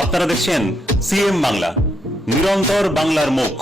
আপনারা দেখছেন সিএম বাংলা নিরন্তর বাংলার মুখ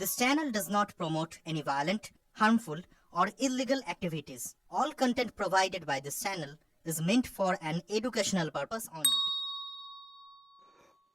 This channel does not promote any violent, harmful, or illegal activities. All content provided by this channel is meant for an educational purpose only.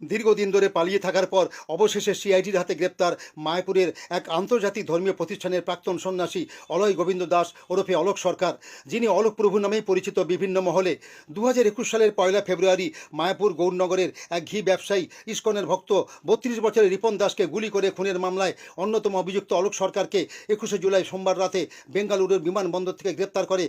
দীর্ঘদিন ধরে পালিয়ে থাকার পর অবশেষে সিআইডির হাতে গ্রেপ্তার মায়াপুরের এক আন্তর্জাতিক ধর্মীয় প্রতিষ্ঠানের প্রাক্তন সন্ন্যাসী অলয় গোবিন্দ দাস ওরফে অলোক সরকার, যিনি অলোক প্রভু নামেই পরিচিত বিভিন্ন মহলে। দু একুশ সালের পয়লা ফেব্রুয়ারি মায়াপুর গৌরনগরের এক ঘি ব্যবসায়ী ইস্কনের ভক্ত বত্রিশ বছরের রিপন দাসকে গুলি করে খুনের মামলায় অন্যতম অভিযুক্ত অলোক সরকারকে একুশে জুলাই সোমবার রাতে বেঙ্গালুরুর বিমানবন্দর থেকে গ্রেপ্তার করে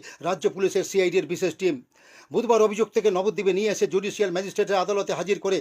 রাজ্য পুলিশের সিআইডির বিশেষ টিম। বুধবার অভিযোগ থেকে নবদ্বীপে নিয়ে এসে জুডিশিয়াল ম্যাজিস্ট্রেটের আদালতে হাজির করে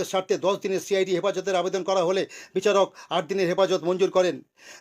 তদন্তের স্বার্থে দশ দিনের সিআইডি হেফাজতের আবেদন করা হলে বিচারক আট দিনের হেফাজত মঞ্জুর করেন।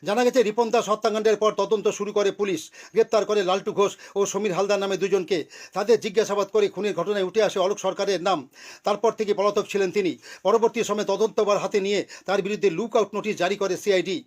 জানা গেছে, রিপন দাস হত্যাকাণ্ডের পর তদন্ত শুরু করে পুলিশ। গ্রেপ্তার করে লালটু ঘোষ ও সমীর হালদার নামে দুজনকে। তাদের জিজ্ঞাসাবাদ করে খুনের ঘটনায় উঠে আসে অলোক সরকারের নাম। তারপর থেকে পলাতক ছিলেন তিনি। পরবর্তী সময়ে তদন্তবার হাতে নিয়ে তার বিরুদ্ধে লুক আউট নোটিশ জারি করে সিআইডি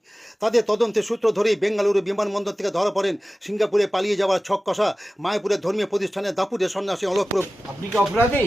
তাদের তদন্তের সূত্র ধরেই বেঙ্গালুরু বিমানবন্দর থেকে ধরা পড়েন। সিঙ্গাপুরে পালিয়ে যাওয়ার ছক কষা মায়াপুরের ধর্মীয় প্রতিষ্ঠানের দাপুরের সন্ন্যাসী অলোক আপনি কি অপরাধী?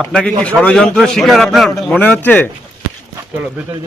আপনাকে কি ষড়যন্ত্র শিকার আপনার মনে হচ্ছে? চলো ভেতরে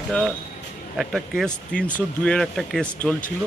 এটা একটা কেস তিনশো দুইয়ের একটা কেস চলছিল।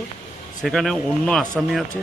সেখানে অন্য আসামি আছে।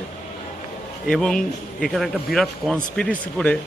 এবং এখানে একটা বিরাট কনস্পিরেসি করে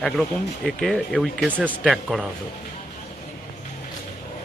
একরকম একে ওই কেসে স্ট্যাক করা হলো।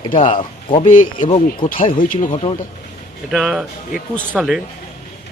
এটা কবে এবং কোথায় হয়েছিল ঘটনাটা? এটা একুশ সালে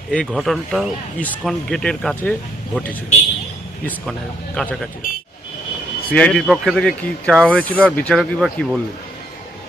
এই ঘটনাটা ইসকন গেটের কাছে ঘটেছিল। ইসকনের কাছাকাছি। সিআইডির পক্ষ থেকে কি চাওয়া হয়েছিল আর বিচারকই বা কি বললেন?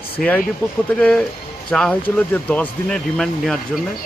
সিআইডি পক্ষ থেকে চা হয়েছিল যে দশ দিনের রিমান্ড নেওয়ার জন্য।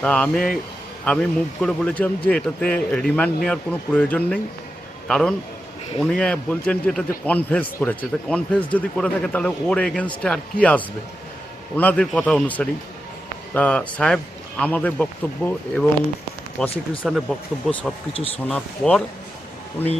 তা আমি আমি মুভ করে বলেছিলাম যে এটাতে রিমান্ড নেওয়ার কোনো প্রয়োজন নেই। কারণ উনি বলছেন যে এটাতে কনফেস করেছে। তো কনফেস যদি করে থাকে তাহলে ওর এগেনস্টে আর কি আসবে? ওনাদের কথা অনুসারেই। তা সাহেব আমাদের বক্তব্য এবং প্রসিকিউশনের বক্তব্য সব কিছু শোনার পর উনি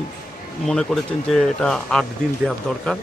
মনে করেছেন যে এটা আট দিন দেওয়ার দরকার।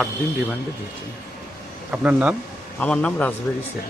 আট দিন রিমান্ডে দিয়েছেন। আপনার নাম? আমার নাম রাজবেরি সেন।